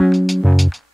Música